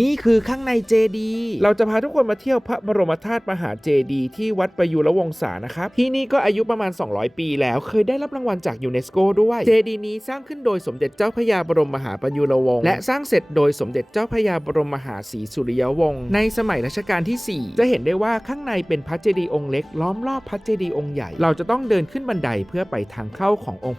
นี่คือข้างในเจดีย์เราจะพาทุกคนมาเที่ยวพระบรมธาตุมหาเจดีย์ที่วัดประยุรวงศานะครับ ที่นี่ก็อายุประมาณ 200 ปีแล้ว เคยได้รับรางวัลจากยูเนสโกด้วย เจดีย์นี้สร้างขึ้นโดยสมเด็จเจ้าพระยาบรมมหาประยุรวงศ์และสร้างเสร็จโดยสมเด็จเจ้าพระยาบรมมหาศรีสุริยวงศ์ในสมัยรัชกาลที่ 4 จะเห็นได้ว่าข้างในเป็นพระเจดีย์องค์เล็กล้อมรอบพระเจดีย์องค์ใหญ่ เราจะต้องเดินขึ้นบันไดเพื่อไปทางเข้าขององค์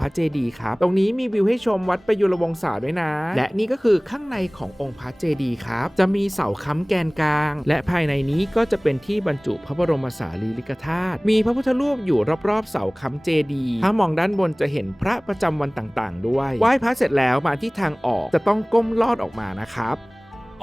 พระเจดีย์ครับ ตรงนี้มีวิวให้ชมวัดประยุรวงศาด้วยนะ และนี่ก็คือข้างในขององค์พระเจดีย์ครับจะมีเสาค้ำแกนกลาง และภายในนี้ก็จะเป็นที่บรรจุพระบรมสารีริกธาตุมีพระพุทธรูปอยู่รอบๆ เสาค้ำเจดีย์ถ้ามองด้านบนจะเห็นพระประจำวันต่างๆ ด้วยไหว้พระเสร็จแล้วมาที่ทางออกจะต้องก้มลอดออกมานะครับ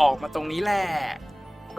ออกมาตรงนี้แหละ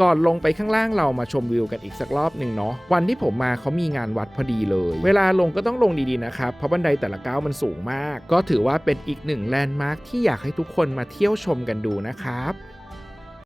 ก่อนลงไปข้างล่างเรามาชมวิวกันอีกสักรอบหนึ่งเนาะวันที่ผมมาเขามีงานวัดพอดีเลย เวลาลงก็ต้องลงดีๆนะครับ เพราะบันไดแต่ละก้าวมันสูงมาก ก็ถือว่าเป็นอีกหนึ่งแลนด์มาร์คที่อยากให้ทุกคนมาเที่ยวชมกันดูนะครับ